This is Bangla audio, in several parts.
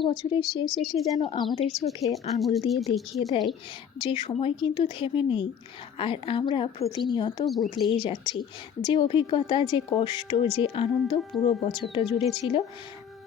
বছরের শেষ এসে যেন আমাদের চোখে আঙুল দিয়ে দেখিয়ে দেয় যে সময় কিন্তু থেমে নেই। আর আমরা প্রতিনিয়ত বদলেই যাচ্ছি। যে অভিজ্ঞতা, যে কষ্ট, যে আনন্দ পুরো বছরটা জুড়ে ছিল,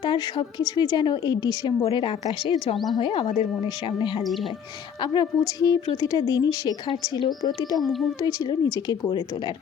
তার সব কিছুই যেন এই ডিসেম্বরের আকাশে জমা হয়ে আমাদের মনের সামনে হাজির হয়। আমরা বুঝি প্রতিটা দিনই শেখার ছিল, প্রতিটা মুহূর্তই ছিল নিজেকে গড়ে তোলার।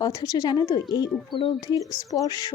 অথচ জানো তো, এই উপলব্ধির স্পর্শ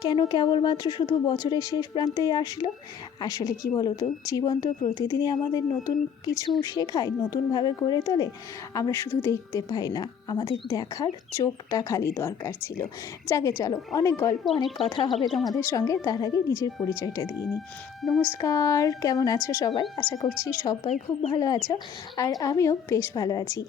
কেন কেবলমাত্র শুধু বছরের শেষ প্রান্তেই আসলো? আসলে কি বলো তো জীবন তো প্রতিদিনই আমাদের নতুন কিছু শেখায়, নতুনভাবে গড়ে তোলে। আমরা শুধু দেখতে পাই না, আমাদের দেখার চোখটা খালি দরকার ছিল। যাকে চলো, অনেক গল্প, অনেক কথা হবে তোমাদের সঙ্গে, তার আগে নিজের পরিচয়টা দিয়ে নিই। নমস্কার, কেমন আছো সবাই? আশা করছি সবাই খুব ভালো আছো, আর আমিও বেশ ভালো আছি।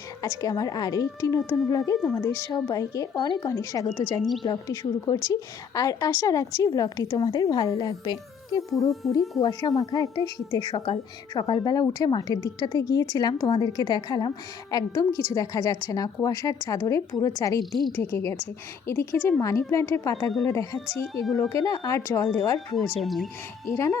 আজকে আমার আরও একটি নতুন ব্লগে তোমাদের সবাইকে অনেক অনেক স্বাগত জানিয়ে ব্লগটি শুরু করছি। আর আশা রাখছি ব্লগটি তোমাদের ভালো লাগবে। যে পুরোপুরি কুয়াশা মাখা একটা শীতের সকাল। সকালবেলা উঠে মাঠের দিকটাতে গিয়েছিলাম, তোমাদেরকে দেখালাম। একদম কিছু দেখা যাচ্ছে না। কুয়াশার চাদরে পুরো চারিদিক ঢেকে গেছে। এদিকে যে মানি প্ল্যান্টের পাতাগুলো দেখাচ্ছি, এগুলোকে না আর জল দেওয়ার প্রয়োজন নেই। এরা না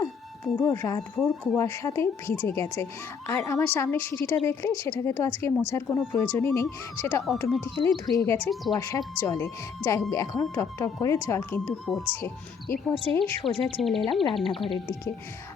পুরো রাতভর কুয়াশাতে ভিজে গেছে। আর আমার সামনে সিঁড়িটা দেখলে সেটাকে তো আজকে মোছার কোনো প্রয়োজনই নেই, সেটা অটোমেটিক্যালি ধুয়ে গেছে কুয়াশার জলে। যাই হোক এখনও টপ টপ করে জল কিন্তু পড়ছে। এ পর্যায়ে সোজা চলে এলাম রান্নাঘরের দিকে।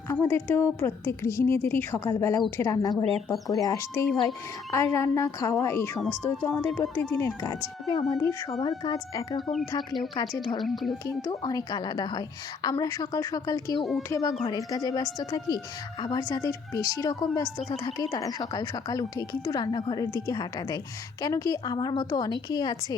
আমাদের তো প্রত্যেক গৃহিণীদেরই সকালবেলা উঠে রান্নাঘরে এক পাক করে আসতেই হয়। আর রান্না, খাওয়া এই সমস্ত তো আমাদের প্রত্যেক দিনের কাজ। তবে আমাদের সবার কাজ একরকম থাকলেও কাজের ধরনগুলো কিন্তু অনেক আলাদা হয়। আমরা সকাল সকাল কেউ উঠে বা ঘরের কাজে ব্যস্ত থাকি, আবার যাদের বেশি রকম ব্যস্ততা থাকে তারা সকাল সকাল উঠে কিন্তু রান্নাঘরের দিকে হাঁটা দেয়। কেন কি আমার মতো অনেকেই আছে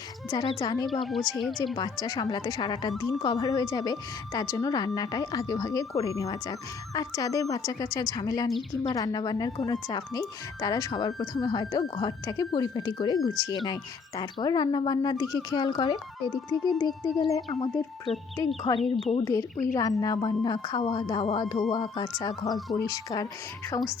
যারা জানে বা বোঝে যে বাচ্চা সামলাতে সারাটা দিন কভার হয়ে যাবে, তার জন্য রান্নাটাই আগে ভাগে করে নেওয়া যাক। আর যাদের বাচ্চা কাচ্চার ঝামেলা নেই কিংবা রান্নাবান্নার কোনো চাপ নেই, তারা সবার প্রথমে হয়তো ঘরটাকে পরিপাটি করে গুছিয়ে নেয়, তারপর রান্নাবান্নার দিকে খেয়াল করে। এদিক থেকে দেখতে গেলে আমাদের প্রত্যেক ঘরের বউদের ওই রান্না বান্না খাওয়া দাওয়া ধোয়া, কাচা ঘর পরিষ্কার, সমস্ত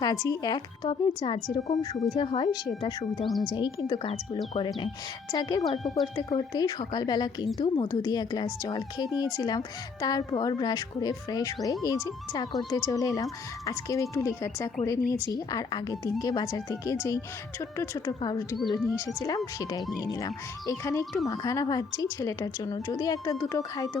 কাজই এক। তবে যার যেরকম সুবিধা হয়, সে তার সুবিধা অনুযায়ী কিন্তু কাজগুলো করে নেয়। যাকে গল্প করতে করতেই সকালবেলা কিন্তু মধু দিয়ে এক গ্লাস জল খেয়ে নিয়েছিলাম। তারপর ব্রাশ করে ফ্রেশ হয়ে এই যে চা করতে চলে এলাম। আজকেও একটু লিকার চা করে নিয়েছি আর আগের দিনকে বাজার থেকে যেই ছোট্ট ছোট্ট পাউরুটিগুলো নিয়ে এসেছিলাম, সেটাই নিয়ে নিলাম। এখানে একটু মাখানা ভাজছি ছেলেটার জন্য। যদি একটা দুটো খায় তো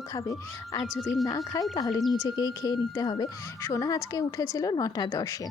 খাবে, আর যদি না খায় তাহলে নিজেকেই খেয়ে নিতে হবে। সোনা আজকে উঠেছিল নটা দশে।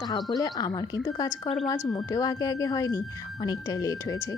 তা বলে আমার কিন্তু কাজকর্ম আজ মোটেও আগে আগে হয়নি, অনেকটাই লেট হয়েছে।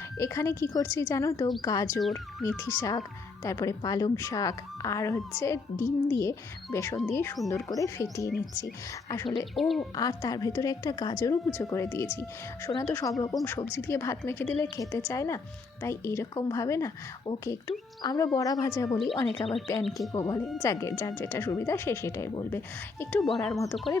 এখানে কি করছি জানো তো? গাজর, মেথি শাক, তারপরে পালং শাক আর হচ্ছে ডিম দিয়ে বেসন দিয়ে সুন্দর করে ফেটিয়ে নিচ্ছি। আসলে ও আর তার ভেতরে একটা গাজরও কুচো করে দিয়েছি। সোনা তো সব রকম সবজি দিয়ে ভাত মেখে দিলে খেতে চায় না, তাই এরকমভাবে না, ওকে একটু আমরা বড়া ভাজা বলি, অনেকে আবার প্যানকেকও বলে। যাকে, যার যেটা সুবিধা সে সেটাই বলবে। একটু বড়ার মতো করে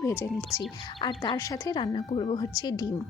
ভেজে নিচ্ছি। আর তার সাথে রান্না করব হচ্ছে ডিম।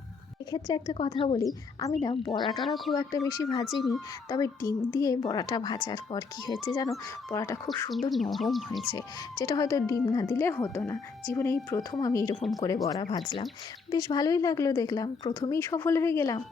এক্ষেত্রে একটা কথা বলি, আমি না বড়াটা খুব একটা বেশি ভাজিনি, তবে ডিম দিয়ে বড়াটা ভাজার পর কী হয়েছে জানো? বড়াটা খুব সুন্দর নরম হয়েছে, যেটা হয়তো ডিম না দিলে হতো না। জীবনে এই প্রথম আমি এরকম করে বড়া ভাজলাম। বেশ ভালোই লাগল দেখলাম, প্রথমেই সফল হয়ে গেলাম।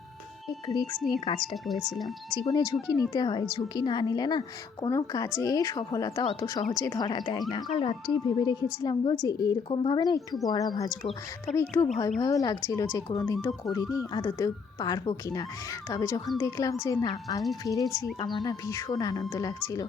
এক রিস্ক নিয়ে কাজটা করেছিলাম। জীবনে ঝুঁকি নিতে হয়, ঝুঁকি না নিলে না কোনো কাজে সফলতা অত সহজে ধরা দেয় না। কাল রাত্রেই ভেবে রেখেছিলাম গো যে এরকমভাবে না একটু বড়া ভাজবো। তবে একটু ভয় ভয়ও লাগছিল যে কোনো দিন তো করিনি, আদতেও পারব কি না তবে যখন দেখলাম যে না, আমি পেরেছি, আমার না ভীষণ আনন্দ লাগছিল।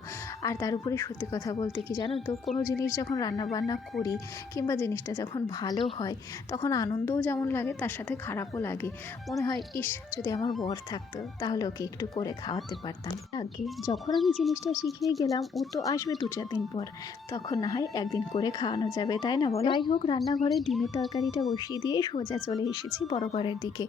আর তার উপরে সত্যি কথা বলতে কি জানো তো, কোনো জিনিস যখন রান্না বান্না করি কিংবা জিনিসটা যখন ভালো হয়, তখন আনন্দও যেমন লাগে, তার সাথে খারাপও লাগে। মনে হয়, ইস, যদি আমার বর থাকতো, তাহলে ওকে একটু করে খাওয়াতে পারতাম। আগে যখন আমি জিনিসটা শিখিয়ে গেলাম, ও তো আসবে দু চার দিন পর। তখন না হয় একদিন করে খাওয়ানো যাবে, তাই না বলো? যাই হোক রান্নাঘরে ডিমের তরকারিটা বসিয়ে দিয়ে সোজা চলে এসেছি বড় ঘরের দিকে।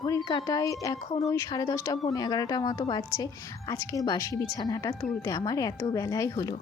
ঘড়ির কাটায় এখন ওই সাড়ে দশটা, পৌনে এগারোটা মতো বাজছে। আজকের বাসি বিছানাটা তুলতে আমার এত বেলাই হলো।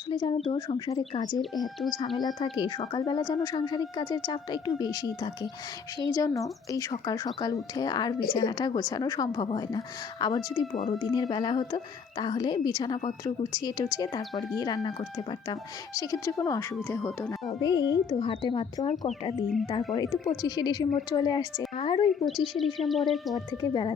আসলে জানো তো, সংসারে কাজের এত ঝামেলা থাকে, সকালবেলা যেন সাংসারিক কাজের চাপটা একটু বেশিই থাকে। সেই জন্য এই সকাল সকাল উঠে আর বিছানাটা গোছানো সম্ভব হয় না। আবার যদি বড় দিনের বেলা হতো, তাহলে বিছানাপত্র গুছিয়ে টুছিয়ে তারপর গিয়ে রান্না করতে পারতাম। সেক্ষেত্রে কোনো অসুবিধে হতো না। তবে এই তো হাতে মাত্র আর কটা দিন তারপরে তো পঁচিশে ডিসেম্বর চলে আসছে। আর ওই পঁচিশে ডিসেম্বরের পর থেকে বেলা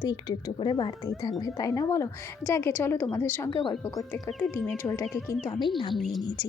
তো একটু একটু করে বাড়তেই থাকবে, তাই না বলো? যাকে চলো তোমাদের সঙ্গে গল্প করতে করতে ডিমের ঝোলটাকে কিন্তু আমি না থামিয়ে নিয়েছি।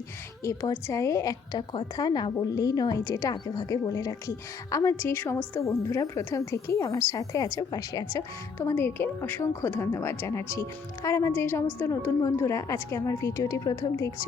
এ পর্যায়ে একটা কথা না বললেই নয়, যেটা আগে ভাগে বলে রাখি। আমার যে সমস্ত বন্ধুরা প্রথম থেকেই আমার সাথে আছো, পাশে আছো, তোমাদেরকে অসংখ্য ধন্যবাদ জানাচ্ছি। আর আমার যে সমস্ত নতুন বন্ধুরা আজকে আমার ভিডিওটি প্রথম দেখছ,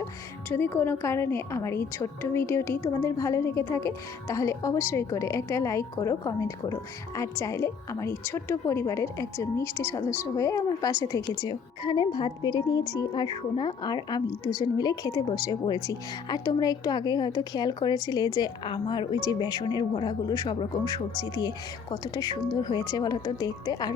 যদি কোনো কারণে আমার এই ছোট্ট ভিডিওটি তোমাদের ভালো লেগে থাকে, তাহলে অবশ্যই করে একটা লাইক করো, কমেন্ট করো। আর চাইলে আমার এই ছোট্ট পরিবারের একজন মিষ্টি সদস্য হয়ে আমার পাশে থেকে যেও। এখানে ভাত বেড়ে নিয়েছি আর সোনা আর আমি দুজন মিলে খেতে বসে পড়েছি। আর তোমরা একটু আগেই হয়তো খেয়াল করেছিলে যে আমার ওই যে বেসনের বড়াগুলো সব রকম সবজি দিয়ে কতটা সুন্দর হয়েছে বলো তো দেখতে, আর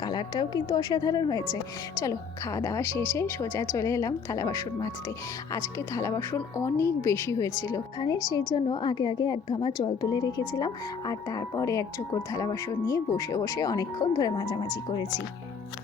কালারটাও কিন্তু অসাধারণ হয়েছে। চলো, খাওয়া দাওয়া শেষে সোজা চলে এলাম থালা বাসন মাজতে। আজকে থালা বাসন অনেক বেশি হয়েছিল। এখানে সেই জন্য আগে আগে এক ধামা জল তুলে রেখেছিলাম, আর তারপরে এক চোখর থালা বাসন নিয়ে বসে বসে অনেকক্ষণ ধরে মাঝামাঝি করেছি।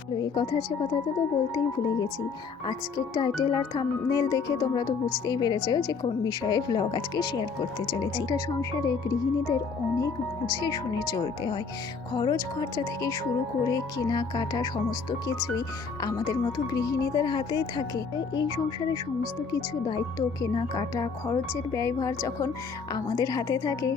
এই কথা সে কথাতে তো বলতেই ভুলে গেছি। আজকের টাইটেল আর থামনেল দেখে তোমরা তো বুঝতেই পেরেছ যে কোন বিষয়ে ব্লগ আজকে শেয়ার করতে চলেছি। একটা সংসারে গৃহিণীদের অনেক বুঝে শুনে চলতে হয়। খরচ খরচা থেকে শুরু করে কেনাকাটা সমস্ত কিছুই আমাদের মতো গৃহিণীদের হাতেই থাকে। এই সংসারে সমস্ত কিছু দায়িত্ব, কেনাকাটা, খরচের ব্যয়ভার যখন আমাদের হাতে থাকে,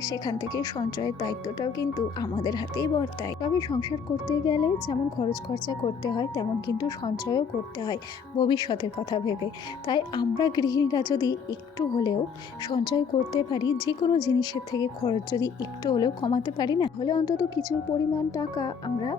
সেখান থেকে সঞ্চয়ের দায়িত্বটাও কিন্তু আমাদের হাতেই বর্তায়। তবে সংসার করতে গেলে যেমন খরচ খরচা করতে হয়, তেমন কিন্তু সঞ্চয়ও করতে হয় ভবিষ্যতের কথা ভেবে। তাই আমরা গৃহিণীরা যদি একটু হলেও সঞ্চয় করতে পারি যে কোনো জিনিসের থেকে খরচ যদি একটু হলেও কমাতে পারি, না হলে অন্তত কিছু পরিমাণ টাকা আমরা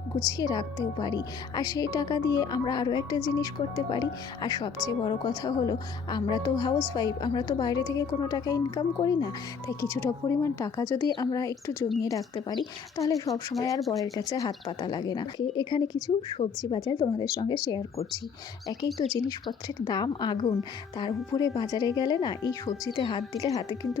গুছিয়ে রাখতেও পারি। আর সেই টাকা দিয়ে আমরা আরও একটা জিনিস করতে পারি। আর সবচেয়ে বড় কথা হলো, আমরা তো হাউস ওয়াইফ আমরা তো বাইরে থেকে কোনো টাকা ইনকাম করি না। তাই কিছুটা পরিমাণ টাকা যদি আমরা একটু জমিয়ে রাখতে পারি, তাহলে সব সময় আর বরের কাছে হাত পাতা লাগে না। এখানে কিছু সবজি বাজার তোমাদের সঙ্গে শেয়ার করছি। একেই তো জিনিসপত্রের দাম আগুন। তার উপরে বাজারে গেলে না, এই সবজিতে হাত দিলে হাতে কিন্তু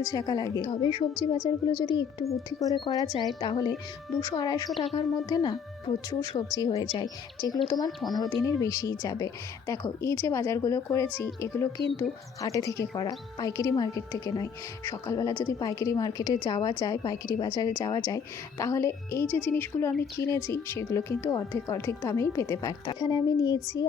ছ্যাঁকা লাগে। তবে সবজি বাজারগুলো যদি একটু বুদ্ধি করে করা যায়, তাহলে দুশো আড়াইশো টাকার মধ্যে না প্রচুর সবজি হয়ে যায়, যেগুলো তোমার পনেরো দিনের বেশিই যাবে। দেখো, এই যে বাজারগুলো করেছি, এগুলো কিন্তু হাটে থেকে করা, পাইকারি মার্কেট থেকে নয়। সকালবেলা যদি পাইকারি মার্কেটে যাওয়া যায়, পাইকারি বাজারে যাওয়া যায়, তাহলে এই যে জিনিসগুলো আমি কিনেছি, সেগুলো কিন্তু অর্ধেক অর্ধেক দামেই পেতে পারতাম। এখানে আমি নিয়েছি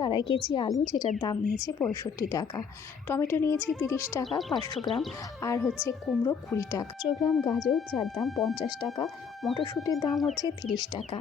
আড়াই কেজি আলু, যেটার দাম নিয়েছে পঁয়ষট্টি টাকা। টমেটো নিয়েছি তিরিশ টাকা, পাঁচশো গ্রাম, আর হচ্ছে কুমড়ো কুড়ি টাকা। একশো গ্রাম গাজর, যার দাম পঞ্চাশ টাকা, মটরশুঁটির দাম হচ্ছে তিরিশ টাকা।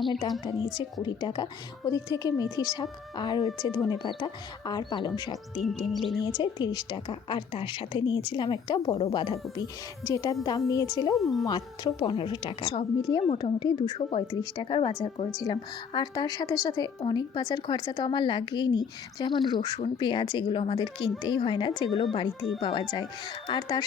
ক্যাপসিকামের দামটা নিয়েছে কুড়ি টাকা। ওদিক থেকে মেথি শাক আর হচ্ছে ধনে পাতা আর পালং শাক তিনটে মিলে নিয়েছে তিরিশ টাকা। আর তার সাথে নিয়েছিলাম একটা বড় বাঁধাকপি, যেটার দাম নিয়েছিল মাত্র পনেরো টাকা। সব মিলিয়ে মোটামুটি দুশো পঁয়ত্রিশ টাকার বাজার করেছিলাম। আর তার সাথে সাথে অনেক বাজার খরচা তো আমার লাগেই নি যেমন রসুন, পেঁয়াজ এগুলো আমাদের কিনতেই হয় না, যেগুলো বাড়িতেই পাওয়া যায়। আর তার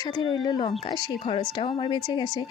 সাথে রইল লঙ্কা, সেই খরচটাও আমার বেঁচে গেছে।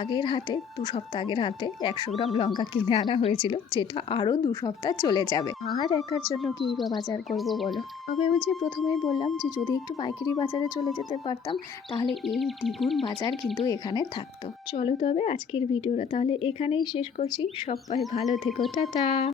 আগের হাটে, দু সপ্তাহ আগের হাটে একশো গ্রাম লঙ্কা কিনে আনা হয়েছিল যেটা আরও দু সপ্তাহ চলে যাবে। আর একার জন্য কী বা বাজার করব বলো? তবে ওই যে প্রথমেই বললাম যে যদি একটু পাইকারি বাজারে চলে যেতে পারতাম, তাহলে এই দ্বিগুণ বাজার কিন্তু এখানে থাকতো। চলো তবে আজকের ভিডিওটা তাহলে এখানেই শেষ করছি। সবাই ভালো থেকো, টাটা।